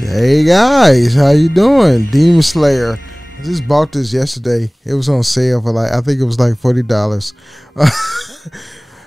Hey guys, how you doing? Demon Slayer. I just bought this yesterday. It was on sale for like I think it was like forty dollars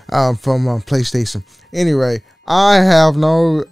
um, from um, PlayStation. Anyway, I have no,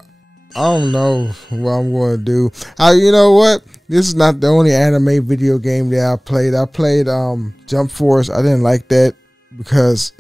I don't know what I'm going to do. You know what? This is not the only anime video game that I played. I played um, Jump Force. I didn't like that because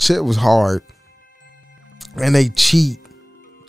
shit was hard, and they cheat.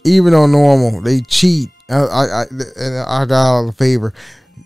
Even on normal, they cheat. I, I, I got out of favor.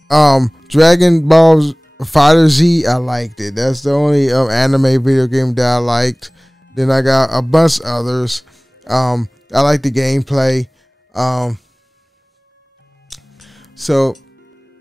Um, Dragon Ball Fighter Z, I liked it. That's the only um, anime video game that I liked. Then I got a bunch of others. Um, I like the gameplay. Um, so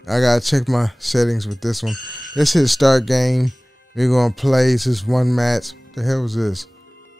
I gotta check my settings with this one. Let's hit start game. We're gonna play this is one match. What the hell was this?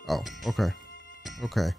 Oh, okay. Okay.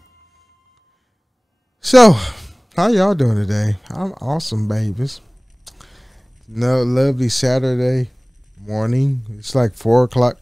So, how y'all doing today? I'm awesome, babies. No lovely Saturday morning. It's like four o'clock.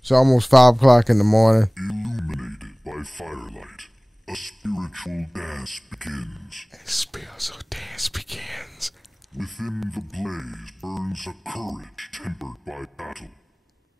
It's almost five o'clock in the morning. Illuminated by firelight, a spiritual dance begins. A spiritual dance begins. Within the blaze burns a courage tempered by battle.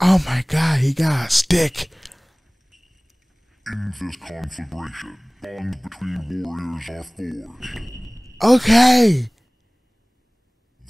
Oh my god, he got a stick. In this conflagration, bonds between warriors are forged. Okay.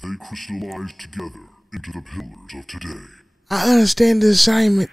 They crystallize together into the pillars of today. I understand the assignment.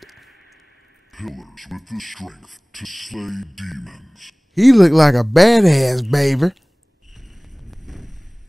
Pillars with the strength to slay demons. He looked like a badass, baby.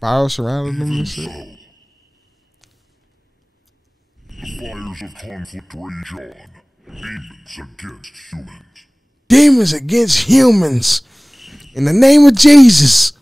Fire surrounded him and shit. so, the fires of conflict rage on. Demons against humans. Demons against humans. In the name of Jesus.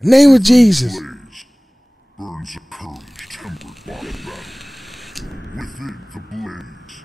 In the name of Jesus. Blaze burns a courage tempered by battle. Within the blaze,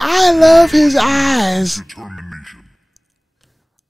I love his eyes. determination.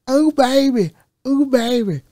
Oh baby. Oh baby.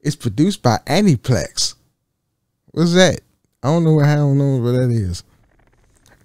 It's produced by Aniplex. What's that? I don't know what I don't know what that is.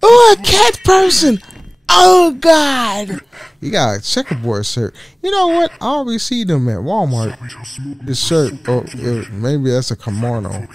Oh, a cat person. Oh God. He got a checkerboard shirt. You know what? I always see them at Walmart. This shirt. Oh, maybe that's a kimono.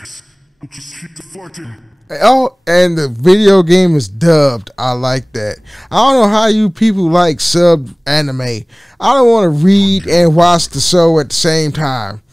Oh, and the video game is dubbed. I like that. I don't know how you people like sub anime. I don't want to read and watch the show at the same time.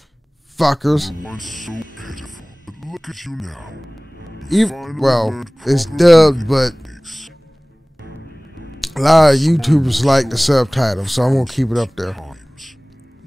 Fuckers. You you. Even, well, it's dubbed, but. A lot of YouTubers like the subtitles, so I'm gonna keep it up there. Times,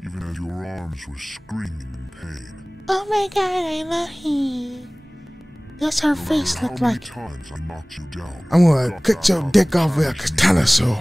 even as your arms were screaming in pain. Oh my god, I love him. That's her No matter how many times I knocked you down, I'm gonna dropped cut your dick off with a katana sword.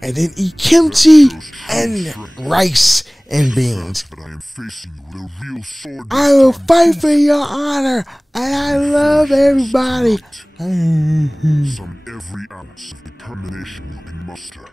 And then eat kimchi and rice and beans. That I am facing you with a real sword. I will fight for your honor, and I love everybody. Some every ounce of determination you can muster.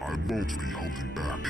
I won't be holding back.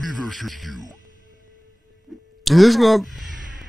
Neither should you. Is this gonna?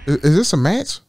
Is, is this a match?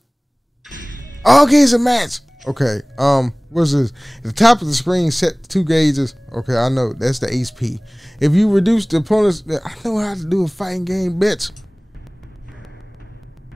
Okay, it's a match. Okay. Um, what's this? The top of the screen, set two gauges. Okay, I know that's the HP. If you reduce the opponent's, I know how to do a fighting game, bitch.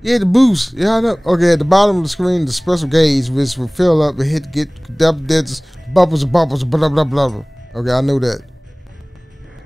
Yeah, the boost. Yeah, I know. Okay, at the bottom of the screen, the special gauge, which will fill up and hit get double digits, bubbles, bubbles, blah blah blah blah. Okay, I knew that.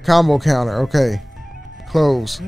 Combo counter. Okay, close.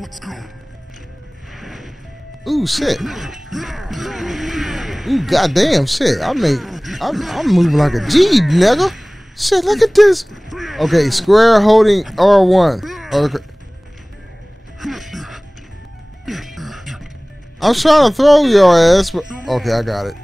Ooh, shit. Ooh, goddamn shit. I mean, I'm, I'm moving like a G, nigga. Shit, look at this. Okay, square holding R1. Okay. I'm trying to throw your ass, but okay, I got it.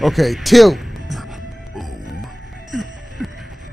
okay, tilt.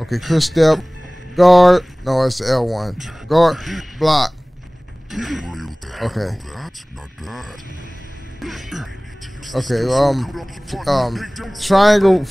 Okay, quick step, guard. No, it's the L1. Guard, block. Okay. Okay, um, um, triangle.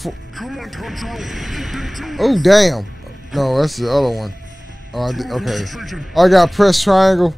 Oh, damn. No, that's the other one. Oh, I okay. Oh, I got press triangle.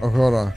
Oh, hold on.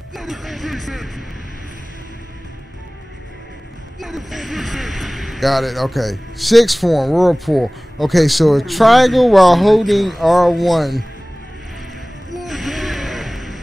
Got it. Okay. Six form, whirlpool. Okay, so a triangle while holding R1.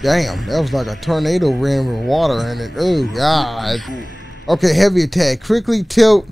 Damn, that was like a tornado ran with water in it. Oh, God. Okay, heavy attack. Quickly tilt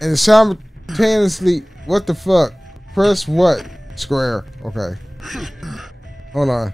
and simultaneously. What the fuck? Press what? Square. Okay. Hold on.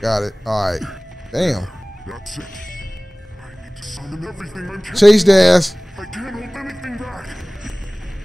Got it. Alright. Damn. That's it. I need to summon everything I can. Chase the ass. I can't hold anything back.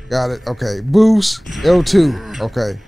Got it. Okay. Boost. L2. Okay.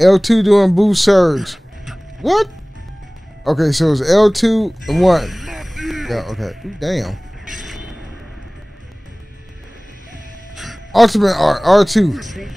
L2 doing boost surge. What? Okay, so it's L2 and what? Yeah, okay. Ooh, damn. Ultimate R R2.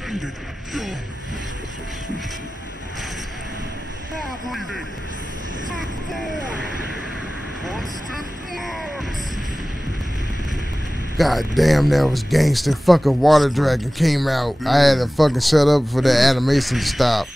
God damn, that was gangster. Fucking water dragon came out. I had to fucking set up for that animation to stop.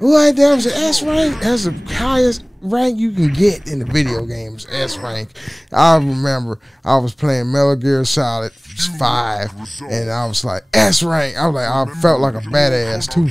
What? That was an S rank? That's the highest rank you can get in the video games. S rank. I remember I was playing Metal Gear Solid 5, and I was like, S rank. I was like, I felt like a badass too.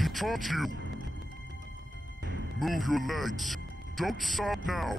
Move your legs. Don't stop now.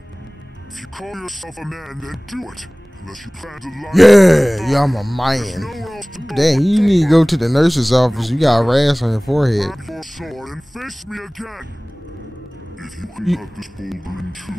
If you call yourself a man, then do it. Unless you plan to lie. Yeah, yeah, I'm a man. Nowhere else to go. Dang, you need to go to the nurse's office. You got a rash on your forehead. Your sword and face me again. If you can You- cut this boulder in two,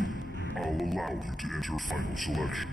I'll allow you to enter final selection.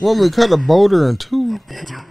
Want me cut a boulder in two? Boulder,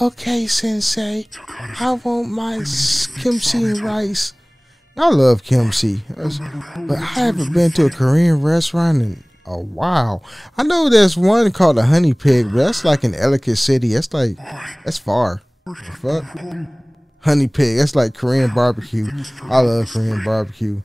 Okay, Sensei. to cut it. I want my kimchi and rice. I love kimchi, but I haven't been to a Korean restaurant in a while. I know there's one called a Honey Pig, but that's like in Ellicott City. That's like that's far. Fuck? Honey Pig. That's like Korean barbecue. I love Korean barbecue.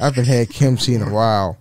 I haven't had kimchi in a while.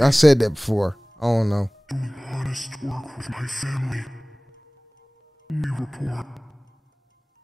I said that before. I don't know. Work with my family.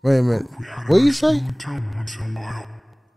Wait a minute. What do you say?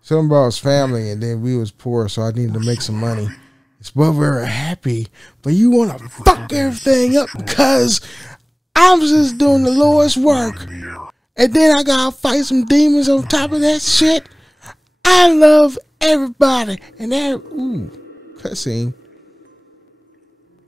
Something about his family, and then we was poor, so I needed to make some money. It's but we were happy, but you want to fuck everything up because I was just doing the Lord's work, and then I gotta fight some demons on top of that shit. I love everybody, and that ooh, cutscene.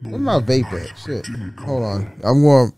Where my vape at? Shit. Hold on, I'm going to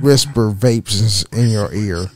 whisper vapes in your ear.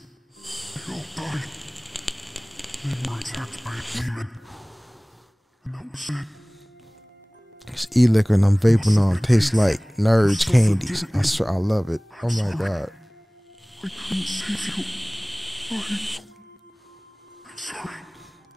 This e-liquor and I'm vaping on tastes like nerds candies. I swear, I love it. Oh my god.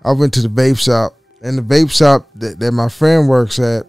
I went to the vape shop, and the vape shop that, that my friend works at,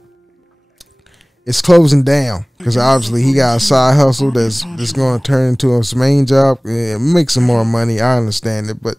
it's closing down because obviously he got a side hustle that's that's going to turn into his main job and make some more money. I understand it, but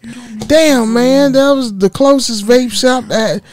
damn, man, that was the closest vape shop that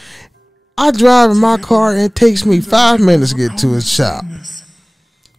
I drive in my car and it takes me five minutes to get to his shop.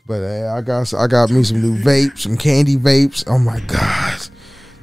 But uh, I got I got me some new vapes, some candy vapes. Oh my god,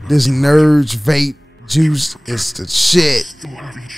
this nerds vape juice is the shit.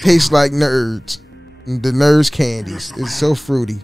Tastes like nerds. The nerds candies. It's so fruity.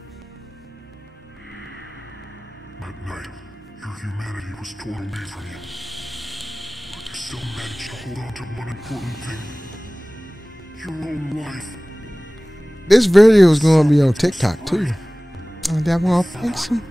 Your own life. This video is gonna be on TikTok too. And I'm gonna make some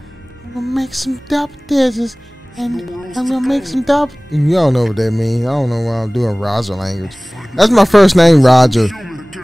I'm gonna make some double digits and I'm gonna make some double Y'all know what that means. I don't know why I'm doing Roger language. That's my first name, Roger.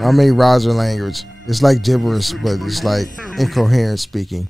I made Roger language. It's like gibberish, but it's like incoherent speaking.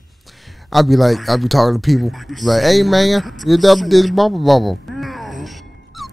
I'd be like, I'd be talking to people like, "Hey man, you double digit bubble bubble." No.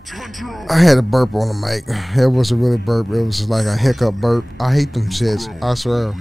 Turn your own. I had a burp on the mic. It wasn't really burp. It was like a hiccup burp. I hate them shits. I swear.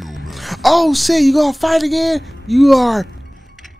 Oh, shit, you gonna fight again? You are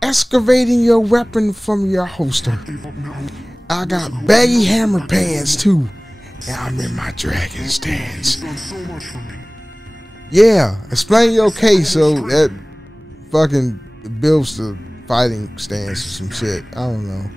excavating your weapon from your holster. I got baggy hammer pants too. And I'm in my dragon stance. Yeah, explain your case so that fucking builds the fighting stance or some shit. I don't know.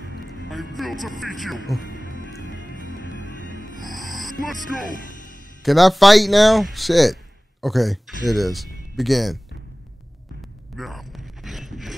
Let's go. Can I fight now? Shit. Okay, it is. Begin. Now,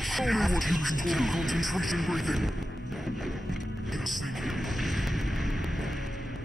Show me what you can do. Concentration breathing. Yes, thank you.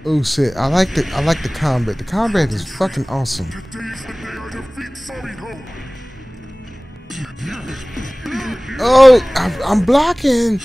Oh shit! I like the I like the combat. The combat is fucking awesome. Today's I defeat Oh, I, I'm blocking,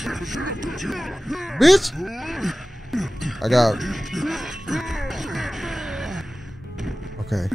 bitch. I got. Okay.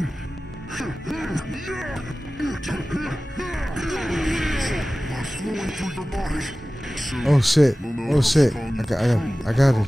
Oh shit! Oh shit! I got, I got, I got it.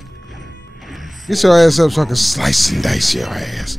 Get your ass up so I can slice and dice your ass.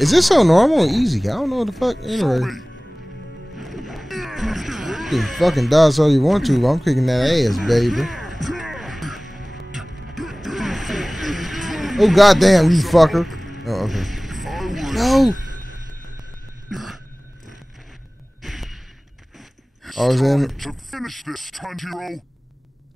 Is this so normal or easy? I don't know what the fuck. Anyway, you can fucking dodge all you want to, but I'm kicking that ass, baby. Oh goddamn, you fucker! Oh okay. If I were No. I was in to finish this, Tanjiro,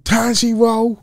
Tanjiro.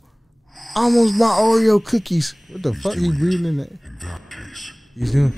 Almost my Oreo cookies. What the fuck? He breathing in that? in that case, He's doing.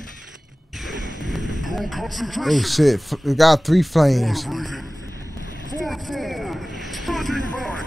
Oh shit! F- We got three flames. Forward, forward.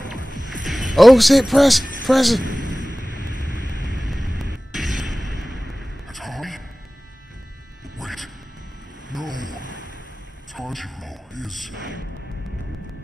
Oh shit! Press, press No. Is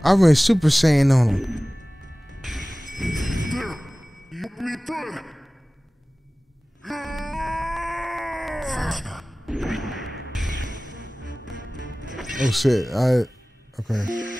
I went Super Saiyan on him. there. You me bread. Faster. Oh shit! I okay.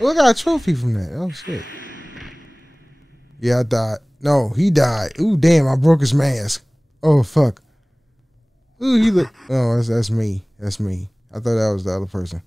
Oh, I got a trophy from that. Oh shit. Yeah, I died. No, he died. Ooh, damn! I broke his mask. Oh fuck. Ooh, he look. Oh, that's that's me. That's me. I thought that was the other person.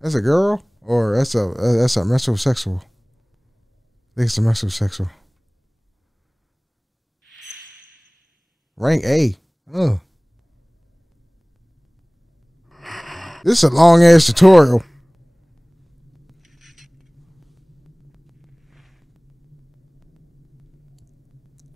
That's a girl, or that's a uh, that's a metrosexual. I think it's a metrosexual. Rank A. Oh. This is a long ass tutorial.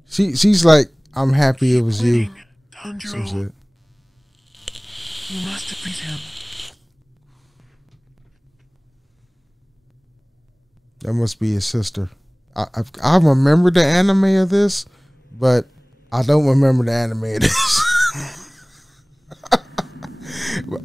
She she's like, I'm happy it was you. Some shit. you must defeat him. That must be his sister. I I, I remember the anime of this, but I don't remember the anime of this.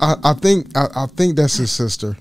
I, I think I, I think that's his sister.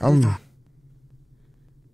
I'm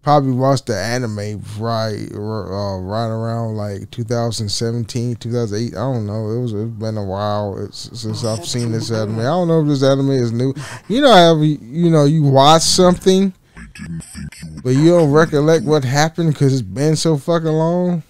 probably watched the anime right uh, right around like 2017 2008 i don't know. It was it's been a while since i've seen this anime. I don't know if this anime is new. You know how you, you know you watch something I didn't think you would. but you don't recollect what happened because it's been so fucking long?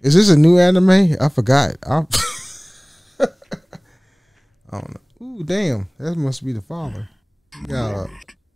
Is this a new anime? I forgot. I, I don't know. Ooh damn. That must be the father. Yeah,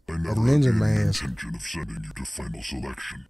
I never ninja had the mask. intention of sending you to final selection.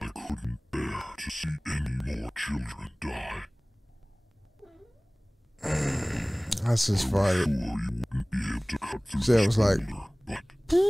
I couldn't bear to see any more children die. that's his father Sure, you wouldn't be able to cut through So it was like- but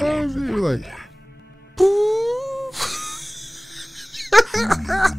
I was was like,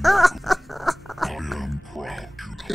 I am proud, you know.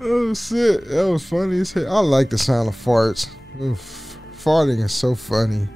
oh shit, that was funny as hell. I like the sound of farts. Oof. Farting is so funny.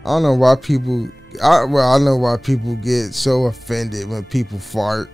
I don't know why people. I well, I know why people get so offended when people fart.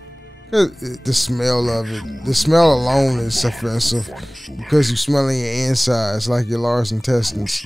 The smell of it, the smell alone is offensive because you're smelling your insides like your large intestines.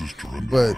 But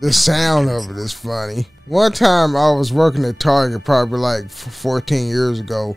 the sound of it is funny. One time I was working at Target, probably like 14 years ago.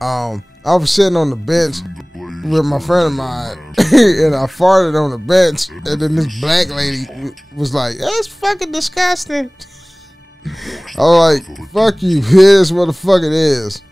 Um, I was sitting on the bench with my friend of mine, and I farted on the bench, and then this black lady was like, "That's fucking disgusting." I was like, "Fuck you, here's what the fuck it is."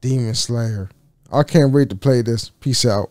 Demon Slayer. I can't wait to play this. Peace out.